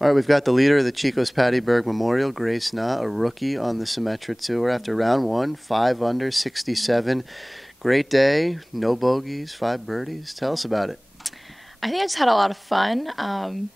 All right, we've got the leader of the Chico's Patty Berg Memorial, Grace Na, a rookie on the Symetra Tour after round one, five under, 67. Great day, no bogeys, five birdies. Tell us about it. I think I just had a lot of fun. Um,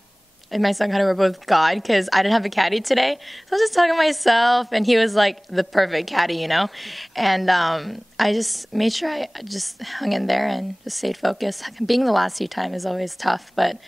and my son kind of were both God because I didn't have a caddy today. So I was just talking to myself, and he was like the perfect caddy, you know? And um, I just made sure I just hung in there and just stayed focused. Being the last few time is always tough, but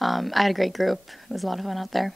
um, I had a great group. It was a lot of fun out there.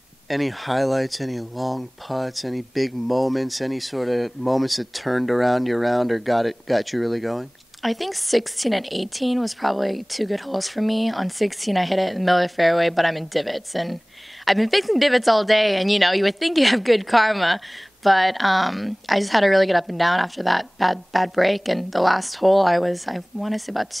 Any highlights, any long putts, any big moments, any sort of moments that turned around you around or got it got you really going? I think 16 and 18 was probably two good holes for me. On 16, I hit it in the middle of the fairway, but I'm in divots, and I've been fixing divots all day. And you know, you would think you have good karma, but um, I just had a really good up and down after that bad bad break. And the last hole, I was I want to say about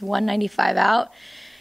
195 out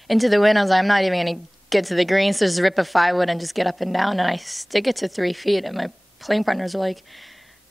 into the wind. I was like, I'm not even going to get to the green, so just rip a five wood and just get up and down. And I stick it to three feet, and my playing partners were like,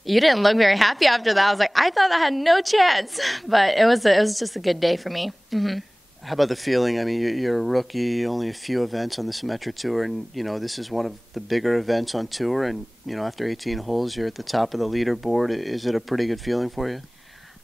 "You didn't look very happy after that." I was like, "I thought I had no chance," but it was a, it was just a good day for me. Mm-hmm. How about the feeling? I mean, you're a rookie, only a few events on the Symetra Tour, and you know this is one of the bigger events on tour. And you know, after 18 holes, you're at the top of the leaderboard. Is it a pretty good feeling for you?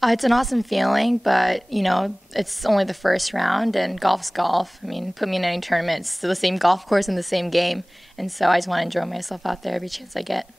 Uh, it's an awesome feeling, but you know, it's only the first round, and golf's golf. I mean, put me in any tournament, it's the same golf course and the same game, and so I just want to enjoy myself out there every chance I get.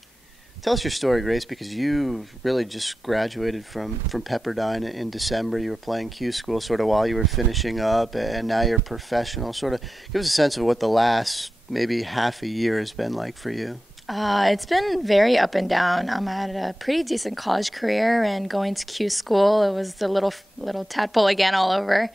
Tell us your story, Grace, because you really just graduated from, from Pepperdine in December. You were playing Q school sort of while you were finishing up, and now you're professional. Sort of give us a sense of what the last maybe half a year has been like for you. Uh, it's been very up and down. Um, I had a pretty decent college career, and going to Q school, it was the little little tadpole again all over.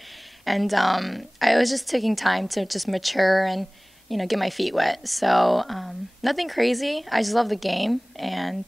And um, I was just taking time to just mature and you know get my feet wet. So um, nothing crazy. I just love the game, and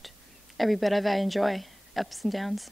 every bit of it I enjoy, ups and downs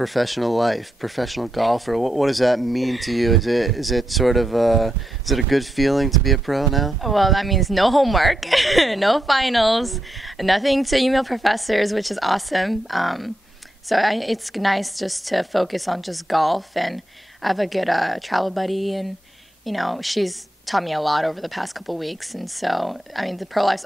professional life, professional golfer. What, what, does that mean to you? Is it is it sort of a, is it a good feeling to be a pro now? Well, that means no homework, no finals, nothing to email professors, which is awesome. Um, so I, it's nice just to focus on just golf, and I have a good uh, travel buddy, and you know she's taught me a lot over the past couple weeks, and so I mean the pro life's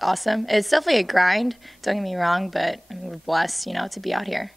awesome. It's definitely a grind. Don't get me wrong, but I mean we're blessed, you know, to be out here.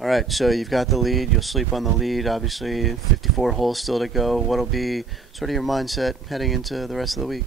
All right, so you've got the lead. You'll sleep on the lead. Obviously, 54 holes still to go. What'll be sort of your mindset heading into the rest of the week?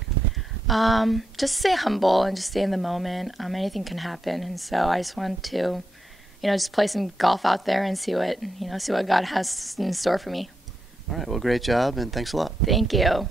Um, just stay humble and just stay in the moment. Um, anything can happen, and so I just want to, you know, just play some golf out there and see what you know, see what God has in store for me. All right. Well, great job, and thanks a lot. Thank you.